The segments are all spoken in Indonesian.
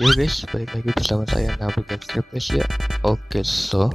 Yo guys, balik lagi bersama saya Nabu Game Script guys ya. Oke, so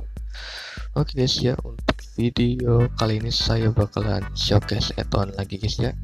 Oke guys ya, untuk video kali ini saya bakalan showcase add-on lagi guys ya.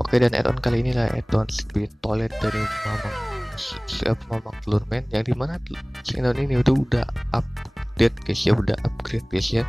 Oke, dan add-on kali ini lah add-on Toilet dari Mamang siapa Mamang Flurman yang di mana add-on ini udah udah update guys ya, udah upgrade guys ya.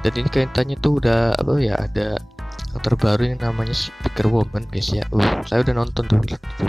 Dan ini kaitannya tuh udah apa ya, ada terbaru yang namanya Speaker Woman guys ya. Uh, saya udah nonton tuh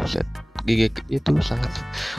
set gigi itu sangat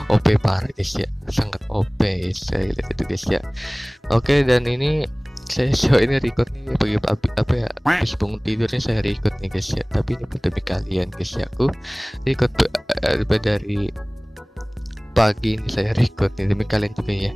OP parah guys ya. Sangat OP saya lihat itu guys ya. Oke dan ini saya show ini record nih bagi apa, apa ya habis bangun tidurnya saya record nih guys ya. Tapi ini demi kalian guys ya. Aku record uh, dari pagi ini saya record nih demi kalian juga ya.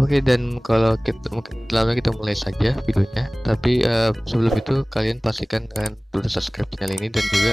Oke dan kalau kita mungkin lama kita mulai saja videonya tapi uh, sebelum itu kalian pastikan kalian sudah subscribe channel ini dan juga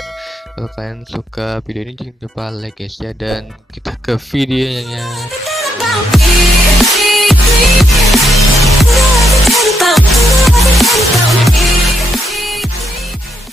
kalau kalian suka video ini jangan lupa like guys ya dan kita ke videonya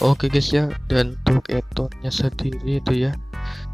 Oke okay guys ya, dan untuk etonnya sendiri itu ya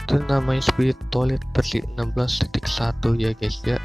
itu namanya Spirit Toilet versi 16.1 ya guys ya.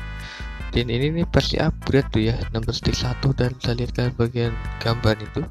Dan ini nih versi upgrade tuh ya 16.1 dan saya lihat kan bagian gambar itu.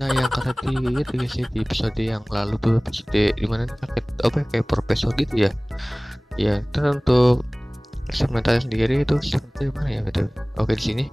Nah yang karena di itu guys ya di episode yang lalu tuh episode di mana kayak apa ya, kayak profesor gitu ya. Ya itu untuk segmentasi sendiri itu seperti mana ya betul? Oke di sini.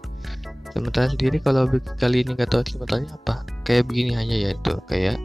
Sementara sendiri kalau kali ini nggak tahu sementara apa kayak begini hanya ya itu kayak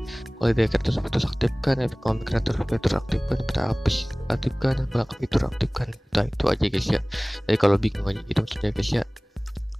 dia terus terus aktifkan kalau kreator fitur aktifkan kita habis. Aktifkan dan pelanggan fitur aktifkan nah itu aja guys ya. Jadi kalau bingung aja gitu maksudnya guys ya.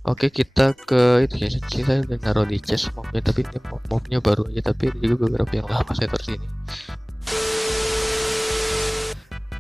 Oke kita ke itu ya saya udah naruh di chest mobnya tapi ini mobnya baru aja tapi juga beberapa yang lama saya taruh sini.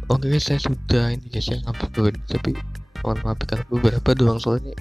Oke guys saya sudah ini guys ya ngambil tapi mohon maaf karena beberapa doang soalnya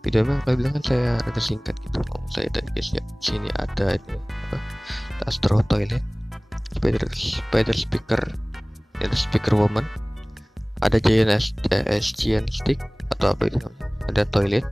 video memang kalau bilang kan saya ada singkat gitu. Ngomong saya tadi guys ya sini ada ini apa Astro Toilet spider spider speaker ada speaker woman ada giant SGN stick atau apa itu ada toilet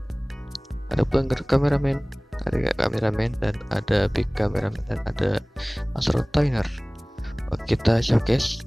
ada pelanggar kameramen ada kameramen dan ada big kameramen dan ada Astro Tiner kita showcase.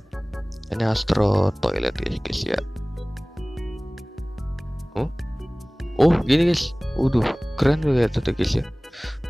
Ini Astro Toilet guys ya oh oh gini guys. Waduh keren juga ya guys ya.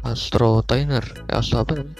Astro Tiner eh, Astro apa namanya?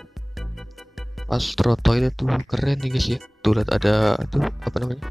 Astro Toilet tuh keren nih guys ya. Tuh lihat ada tuh apa namanya?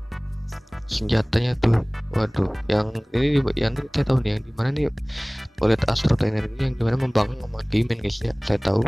Senjatanya tuh. Waduh yang ini yang ini saya tahu nih yang di mana nih? Toilet Astro Tiner ini yang di mana membangun sama game guys ya. Saya tahu.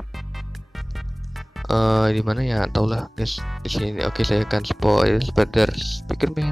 Uh, di mana ya? Tau lah guys. Di sini. Oke saya akan spoil spider speakerman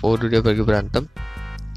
Waduh dia pergi berantem.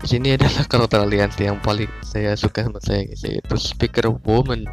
Di sini adalah karakter aliansi yang paling saya suka sama saya yaitu Speaker Woman.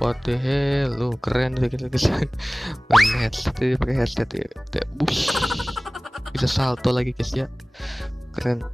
What the hell, lu keren tuh kita guys. Main headset dia pakai headset ya. Bush. Bisa salto lagi guys ya. Keren.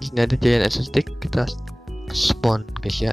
Di sini ada giant action stick kita spawn guys ya.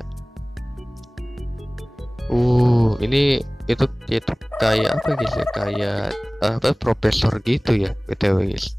Uh, ini itu itu kayak apa guys ya? Kayak apa profesor gitu ya btw guys.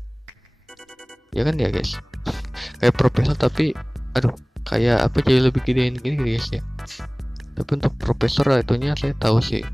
Ya kan ya guys? Kayak profesor tapi aduh kayak apa jadi lebih gede ini gini guys ya? Tapi untuk profesor lah itunya saya tahu sih.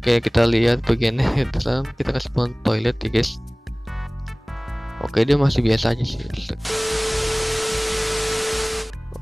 Oke kita lihat bagiannya dalam kita kasih spawn toilet ya guys. Oke dia masih biasa aja sih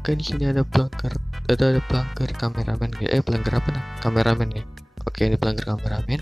oke di sini ada pelanggar ada ada pelanggar kameramen eh pelanggar apa nih? Kameramen nih oke ini pelanggar kameramen.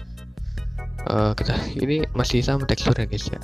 Uh, kita ini masih sama teksturnya guys ya.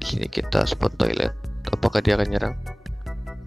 Di sini kita spot toilet. Apakah dia akan nyerang?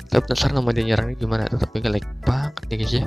Saya penasaran nama dia nyerangnya gimana tapi nggak like banget nih guys ya.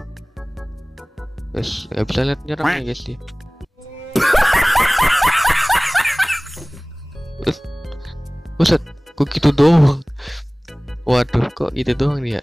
Guys nggak bisa lihat nyerang nih guys ya Buset, kok gitu doang? Waduh, kok gitu doang nih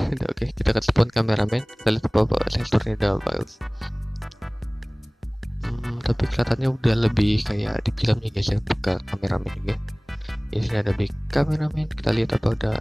Oke, kita akan spawn kameramen. Kita lihat apa-apa sensornya udah bagus tapi kelihatannya udah lebih kayak di filmnya guys ya buka kameramen ya sini ada big kameramen. Kita lihat apa udah.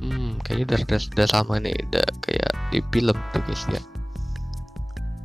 Hmm kayaknya udah, udah, udah sama nih. Udah kayak di film tuh guys ya.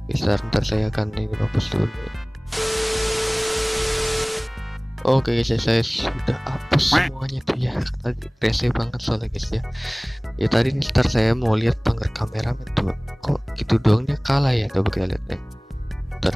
Bisa ntar saya akan ini hapus dulu Oke okay, guys, ya, saya sudah hapus semuanya tuh ya. Tadi rese banget soalnya guys ya. Ya tadi nih start saya mau lihat panger kameramen tuh. Kok gitu doang dia kalah ya? Coba kita lihat nih. Ntar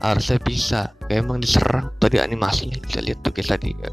harusnya bisa kayak emang diserang tadi animasinya bisa lihat tuh guys tadi ya.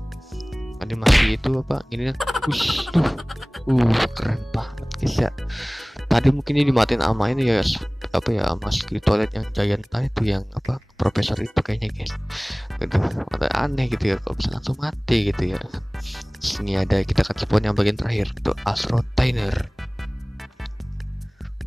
animasi itu apa ini ush tuh uh keren banget guys ya tadi mungkin ini dimatiin sama ini ya apa ya sama secret toilet yang giant tadi itu yang apa profesor itu kayaknya guys aduh ada aneh gitu ya kalau bisa langsung mati gitu ya. Sini ada kita akan spawn yang bagian terakhir itu Astro Tiner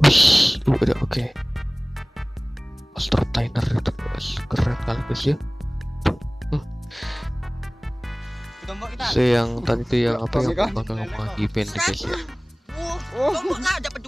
Wush, uh, udah oke. Okay. Astro Tiner itu guys keren kali guys ya. Kita. so yang tadi itu yang apa yang bakal ngomong event guys ya. Oh, dapat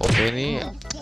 oke ini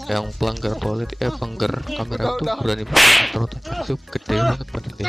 yang pelanggar politik eh pelanggar kamera tuh berani banget itu gede banget padahal ya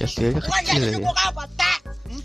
ya Wah, kecil ya.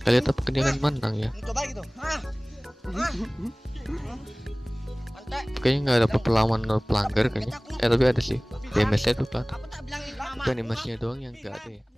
Kalian dia kan menang ya. Gitu. Kayaknya nggak ada perlawanan pelanggar kayaknya. Eh tapi ada sih. Damage nya tuh kan animasinya doang yang nggak ada ya